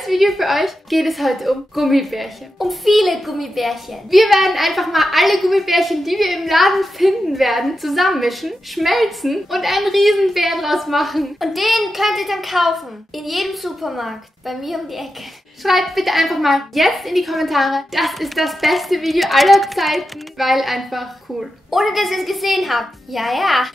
neues Video für euch geht es heute um Gummibärchen. Um viele Gummibärchen. Wir werden einfach mal alle Gummibärchen, die wir im Laden finden werden, zusammenmischen, schmelzen und einen riesen Bär draus machen. Und den könnt ihr dann kaufen. In jedem Supermarkt. Bei mir um die Ecke. Schreibt bitte einfach mal jetzt in die Kommentare, das ist das beste Video aller Zeiten, weil einfach cool. Ohne dass ihr es gesehen habt. Ja, ja.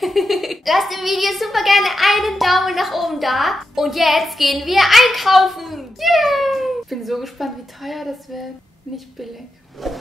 Lasst dem Video super gerne einen Daumen nach oben da. Und jetzt gehen wir einkaufen. Yay! Ich bin so gespannt, wie teuer das wird. Nicht billig.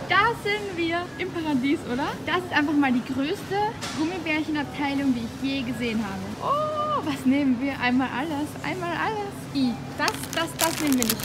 Da sind wir im Paradies, oder? Das ist einfach mal die größte Gummibärchenabteilung, die ich je gesehen habe. Oh, was nehmen wir? Einmal alles, einmal alles. I, das, das, das nehmen wir nicht.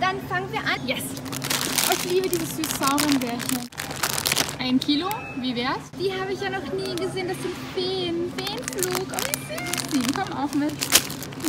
Dann fangen wir an. Yes! Oh, ich liebe diese süß-sauren Bärchen. Ein Kilo, wie wär's? Die habe ich ja noch nie gesehen. Das sind Feen. Feenflug. Oh, wie süß. Die kommen auch mit.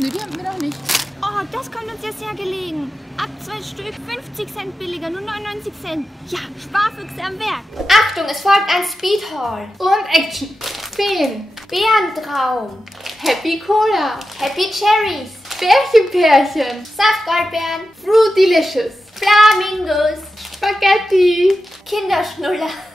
Nö, die haben wir noch nicht. Oh, das kommt uns ja sehr gelegen. Ab zwei Stück 50 Cent billiger, nur 99 Cent. Ja, Sparfüchse am Werk. Achtung, es folgt ein Speed Haul. Und Action. Feen. Bärentraum. Happy Cola. Happy Cherries. Bärchenpärchen. Saftgoldbeeren. Fruit Delicious. Flamingos. Spaghetti. Kinderschnuller.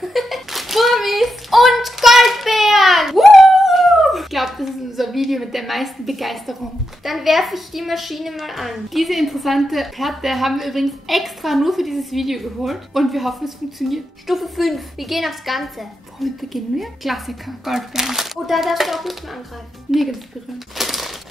Burmis. Und Goldbeeren. Woo! Ich glaube, das ist unser Video mit der meisten Begeisterung. Dann werfe ich die Maschine mal an. Diese interessante Platte haben wir übrigens extra nur für dieses Video geholt und wir hoffen, es funktioniert. Stufe 5. Wir gehen aufs Ganze. Womit beginnen wir? Klassiker, Goldbeeren. Oh, da darfst du auch nicht mehr angreifen. Nirgends berühren.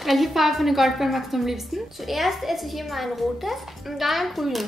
Welche Farbe von den Goldbeeren magst du am liebsten? Zuerst esse ich immer ein rotes und dann ein grünes.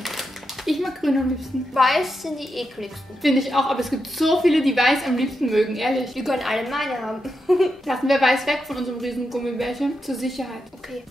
Ich mag grün am liebsten. Weiß sind die ekligsten. Finde ich auch, aber es gibt so viele, die weiß am liebsten mögen, ehrlich. Die können alle meine haben. Lassen wir weiß weg von unserem riesen Gummibärchen zur Sicherheit. Okay,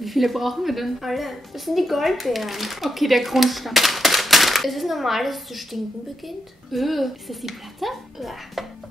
Wie viele brauchen wir denn? alle. Das sind die Goldbeeren. Okay, der Grundstand. Ist es normal, dass es zu stinken beginnt? Öh, ist das die Platte? Uah.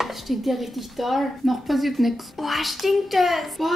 Das stinkt ja richtig doll. Noch passiert nichts. Boah, stinkt es. Boah.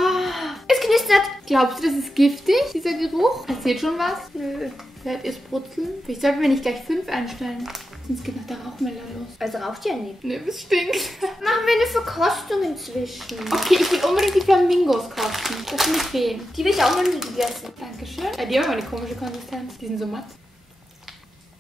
Glaubst du, das ist giftig, dieser Geruch? Passiert schon was? Nö. Ihr es brutzeln? Vielleicht sollten wir nicht gleich fünf einstellen. Sonst geht noch der Rauchmelder los. Also raucht ja nicht. Ne, es stinkt. Machen wir eine Verkostung inzwischen. Okay, ich will unbedingt die Flamingos kaufen. Das sind die Feen. Die will ich auch noch nie gegessen. Dankeschön. Äh, die haben aber eine komische Konsistenz. Die sind so matt.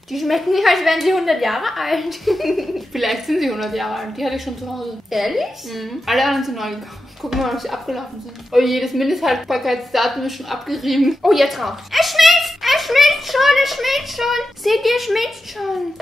Die schmecken nicht, als wären sie 100 Jahre alt. Vielleicht sind sie 100 Jahre alt. Die hatte ich schon zu Hause. Ehrlich? Mhm. Alle anderen sind neu gekauft. Gucken wir mal, ob sie abgelaufen sind. Oh je, das Mindesthaltbarkeitsdatum ist schon abgerieben. Oh, jetzt raucht. Es schmilzt. Es schmilzt schon. Es schmilzt schon. Seht ihr, es schmilzt schon.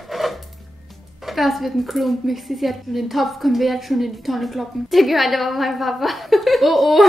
Das wird ein Klumpen. Ich sehe jetzt. Den Topf können wir jetzt schon in die Tonne kloppen. Der gehört aber meinem Papa. Oh oh.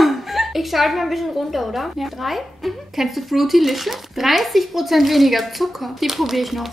Ich schalte mal ein bisschen runter, oder? Ja. Drei? Kennst du Fruity Licious? 30% weniger Zucker. Die probiere ich noch.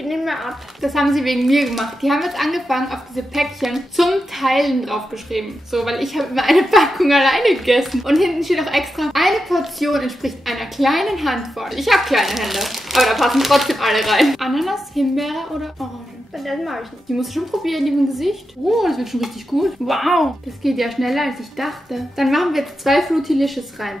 Ich nehme mal ab. Das haben sie wegen mir gemacht. Die haben jetzt angefangen, auf diese Päckchen zum Teilen draufgeschrieben. So, weil ich habe immer eine Packung alleine gegessen. Und hinten steht auch extra, eine Portion entspricht einer kleinen Handvoll. Ich habe kleine Hände, aber da passen trotzdem alle rein. Ananas, Himbeere oder Orange? Und das mache ich nicht. Die musst du schon probieren, die im Gesicht. Oh, das wird schon richtig gut. Wow, das geht ja schneller, als ich dachte. Dann machen wir jetzt zwei Frutilicious rein.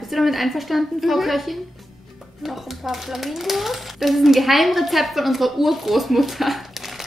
Bist du damit einverstanden, Frau Köchin? Noch ein paar Flamingos. Das ist ein Geheimrezept von unserer Urgroßmutter.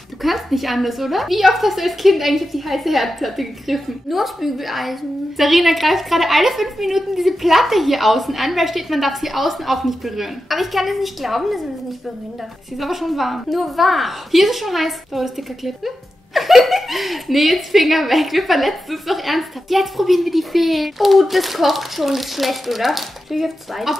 Du kannst nicht anders, oder? Wie oft hast du als Kind eigentlich auf die heiße Herdplatte gegriffen? Nur das Bügeleisen. Sarina greift gerade alle fünf Minuten diese Platte hier außen an, weil steht, man darf sie außen auch nicht berühren. Aber ich kann es nicht glauben, dass man das nicht berühren darf. Sie ist aber schon warm. Nur warm. Hier ist es schon heiß. So, das dicker Clip. nee, jetzt Finger weg. Wir verletzen uns doch ernsthaft. Jetzt probieren wir die Feen. Oh, das kocht schon. Das ist schlecht, oder? Ich auf zwei? Auf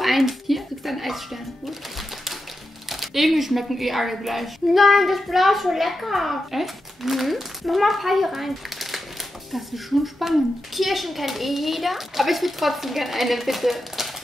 eins. Hier kriegst du einen Eisstern. Irgendwie schmecken eh alle gleich. Nein, das Blau ist so lecker. Echt? Mhm. Mach mal ein paar hier rein. Das ist schon spannend. Kirschen kennt eh jeder. Aber ich würde trotzdem gerne eine bitte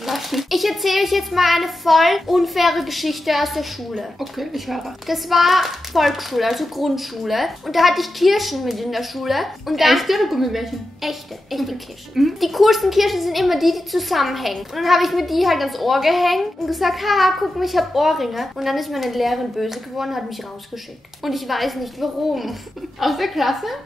waschen. Ich erzähle euch jetzt mal eine voll unfaire Geschichte aus der Schule. Okay, ich höre. Das war Volksschule, also Grundschule. Und da hatte ich Kirschen mit in der Schule. Und dann Echte oder Gummibärchen? echte, echte Kirschen. Die coolsten Kirschen sind immer die, die zusammenhängen. Und dann habe ich mir die halt ans Ohr gehängt und gesagt, haha, guck mal, ich habe Ohrringe. Und dann ist meine Lehrerin böse geworden und hat mich rausgeschickt. Und ich weiß nicht warum. Aus der Klasse?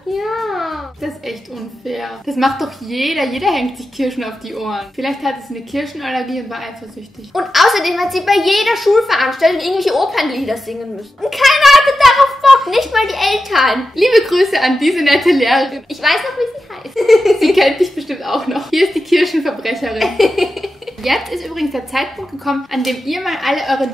Ja. Das ist echt unfair. Das macht doch jeder. Jeder hängt sich Kirschen auf die Ohren. Vielleicht hat es eine Kirschenallergie und war eifersüchtig. Und außerdem hat sie bei jeder Schulveranstaltung irgendwelche Opernlieder singen müssen. Und keiner hatte darauf Bock, nicht mal die Eltern. Liebe Grüße an diese nette Lehrerin. Ich weiß noch, wie sie heißt. Sie kennt dich bestimmt auch noch. Hier ist die Kirschenverbrecherin. Jetzt ist übrigens der Zeitpunkt gekommen, an dem ihr mal alle eure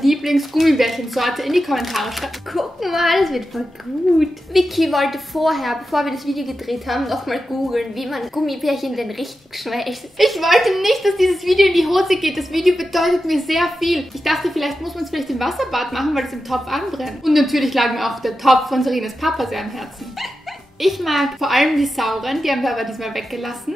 Lieblings-Gummibärchensorte in die Kommentare schreibt. Guck mal, das wird voll gut. Vicky wollte vorher, bevor wir das Video gedreht haben, nochmal googeln, wie man Gummibärchen denn richtig schmeckt. Ich wollte nicht, dass dieses Video in die Hose geht. Das Video bedeutet mir sehr viel. Ich dachte, vielleicht muss man es vielleicht im Wasserbad machen, weil es im Topf anbrennt. Und natürlich lag mir auch der Topf von Serines Papa sehr am Herzen. Ich mag vor allem die sauren, die haben wir aber diesmal weggelassen,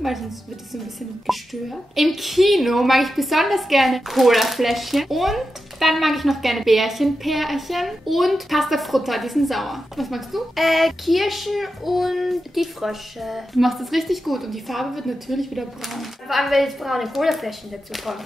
weil sonst wird es so ein bisschen gestört. Im Kino mag ich besonders gerne Cola-Fläschchen und dann mag ich noch gerne Bärchenpärchen und Pasta Frutta, die sind sauer. Was magst du? Äh, Kirschen und die Frösche. Du machst das richtig gut und die Farbe wird natürlich wieder braun. Vor allem, weil jetzt braune Colafläschchen dazu kommen.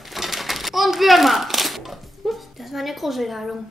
Und Würmer. Das war eine große Ladung.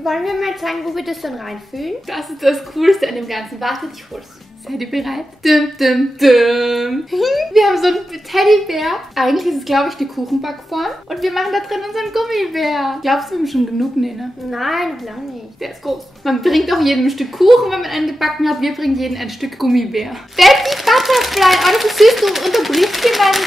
Wollen wir mal zeigen, wo wir das dann reinfüllen? Das ist das Coolste an dem Ganzen. Wartet, ich hol's. Seid ihr bereit? Dum, dum, dum. Wir haben so einen Teddybär. Eigentlich ist es, glaube ich, die Kuchenbackform. Und wir machen da drin unseren Gummibär. Glaubst du, wir haben schon genug, Nene? Nein, noch lange nicht. Der ist groß. Man bringt auch jedem ein Stück Kuchen, wenn man einen gebacken hat. Wir bringen jedem ein Stück Gummibär. Betty Butterfly. Oh, das ist süß. Du unterbrichst hier meinen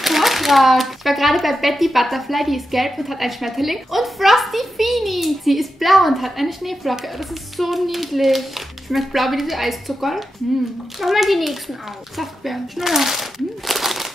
Vortrag. Ich war gerade bei Betty Butterfly. Die ist gelb und hat einen Schmetterling. Und Frosty Feeny. Sie ist blau und hat eine Schneeflocke. Oh, das ist so niedlich. Schmeckt blau wie diese Eiszucker. Hm. Mach mal die nächsten auf. Saftbeeren, schneller. Hm.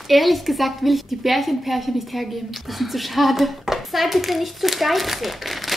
Ehrlich gesagt will ich die Bärchenpärchen nicht hergeben. Das sind zu schade. Sei bitte nicht zu geizig.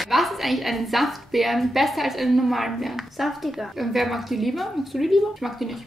Was ist eigentlich einen Saftbeeren besser als einen normalen Beeren? Saftiger. Und wer mag die lieber? Magst du die lieber? Ich mag die nicht.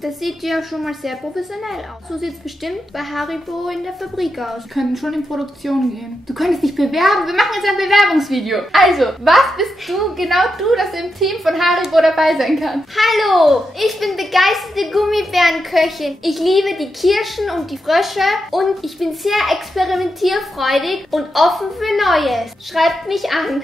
Das sieht ja schon mal sehr professionell aus. So sieht es bestimmt bei Haribo in der Fabrik aus. Wir könnten schon in Produktion gehen. Du könntest dich bewerben. Wir machen jetzt ein Bewerbungsvideo. Also, was bist du, genau du, dass du im Team von Haribo dabei sein kannst? Hallo, ich bin begeisterte Gummibärenköchin. Ich liebe die Kirschen und die Frösche und ich bin sehr experimentierfreudig und offen für Neues. Schreibt mich an.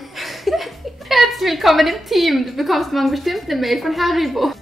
Herzlich willkommen im Team. Du bekommst morgen bestimmt eine Mail von Haribo.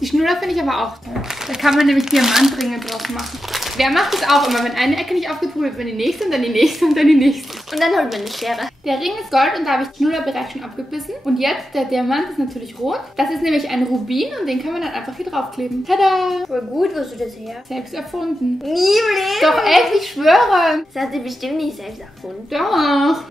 Die Schnuller finde ich aber auch toll. Da kann man nämlich Diamantringe drauf machen. Wer macht das auch immer? Wenn eine Ecke nicht aufgeprüft wird, dann die nächste und dann die nächste und dann die nächste. Und dann holt man eine Schere. Der Ring ist Gold und da habe ich die Schnuller bereits schon abgebissen. Und jetzt, der Diamant ist natürlich rot. Das ist nämlich ein Rubin und den kann man dann einfach hier draufkleben. Tada! Voll gut, wo hast du das her? Selbst erfunden. Nie im Leben. Doch echt, ich schwöre. Das hat sie bestimmt nicht selbst erfunden. Doch.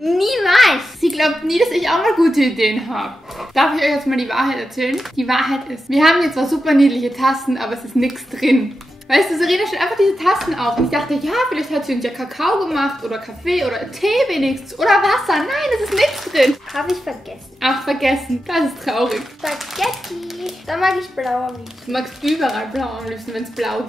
Niemals. Sie glaubt nie, dass ich auch mal gute Ideen habe. Darf ich euch jetzt mal die Wahrheit erzählen? Die Wahrheit ist, wir haben jetzt zwar super niedliche Tasten, aber es ist nichts drin. Weißt du, Serena stellt einfach diese Tasten auf. Und ich dachte, ja, vielleicht hat sie uns ja Kakao gemacht oder Kaffee oder Tee wenigstens oder Wasser. Nein, es ist nichts drin. Habe ich vergessen. Ach, vergessen. Das ist traurig. Spaghetti. Da mag ich blau am liebsten. Du magst überall blau am liebsten, wenn es blau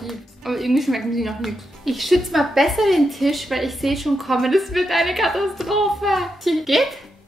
gibt. Aber irgendwie schmecken sie noch nichts. Ich schütze mal besser den Tisch, weil ich sehe schon kommen. Das wird eine Katastrophe. Geht?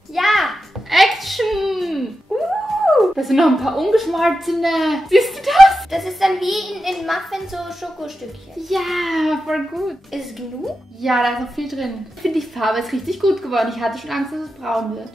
Ja. Action! Uh, da sind noch ein paar ungeschmolzene. Siehst du das? Das ist dann wie in, in Muffin so Schokostückchen. Ja, voll gut. Ist es genug? Ja, da ist noch viel drin. Ich finde, die Farbe ist richtig gut geworden. Ich hatte schon Angst, dass es braun wird.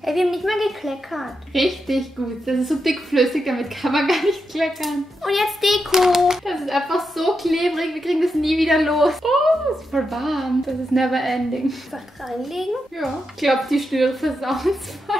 Hey, wir haben nicht mal gekleckert. Richtig gut. Das ist so dickflüssig, damit kann man gar nicht kleckern. Und jetzt Deko. Das ist einfach so klebrig, wir kriegen das nie wieder los. Oh, ist voll warm. Das ist never ending. Einfach reinlegen. Ja, ich glaube, die Schnüre versauen es voll.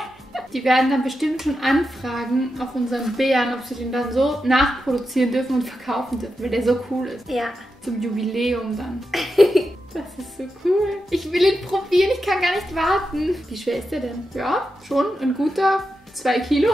Die werden dann bestimmt schon anfragen auf unseren Bären, ob sie den dann so nachproduzieren dürfen und verkaufen dürfen, weil der so cool ist. Ja. Zum Jubiläum dann. Das ist so cool. Ich will ihn probieren, ich kann gar nicht warten. Wie schwer ist der denn? Ja, schon ein guter 2 Kilo.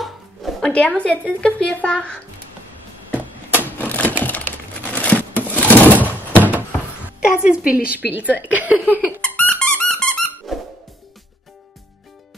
Und der muss jetzt ins Gefrierfach. Das ist billig Spielzeug.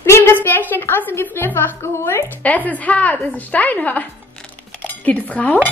Wir haben das Bärchen aus dem Gefrierfach geholt. Es ist hart, es ist steinhart. Geht es raus?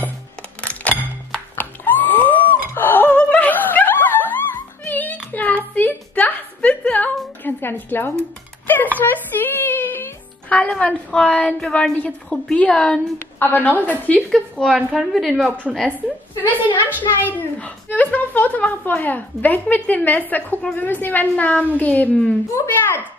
Oh mein Gott! Wie krass sieht das bitte aus? Ich kann es gar nicht glauben. Das ist voll süß. Hallo mein Freund, wir wollen dich jetzt probieren. Aber noch ist er tiefgefroren. Können wir den überhaupt schon essen? Wir müssen ihn anschneiden. Wir müssen noch ein Foto machen vorher. Weg mit dem Messer. Guck mal, wir müssen ihm einen Namen geben. Hubert.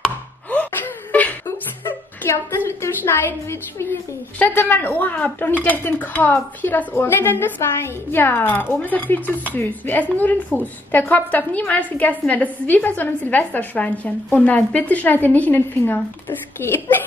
Ich glaube, das mit dem Schneiden wird schwierig. Er mal ein Ohr ab, doch nicht gleich den Kopf. Hier das Ohr. Nein, dann das Bein. Ja, oben ist er viel zu süß. Wir essen nur den Fuß. Der Kopf darf niemals gegessen werden. Das ist wie bei so einem Silvesterschweinchen. Oh nein, bitte schneid dir nicht in den Finger. Das geht nicht.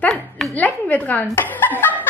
Dann lecken wir dran.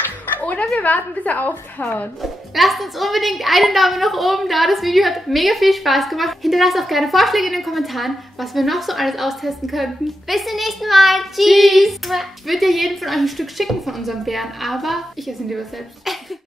Oder wir warten, bis er auftaut. Lasst uns unbedingt einen Daumen nach oben da. Das Video hat mega viel Spaß gemacht. Hinterlasst auch gerne Vorschläge in den Kommentaren, was wir noch so alles austesten könnten. Bis zum nächsten Mal. Tschüss. Ich würde ja jedem von euch ein Stück schicken von unserem Bären, aber ich esse ihn lieber selbst.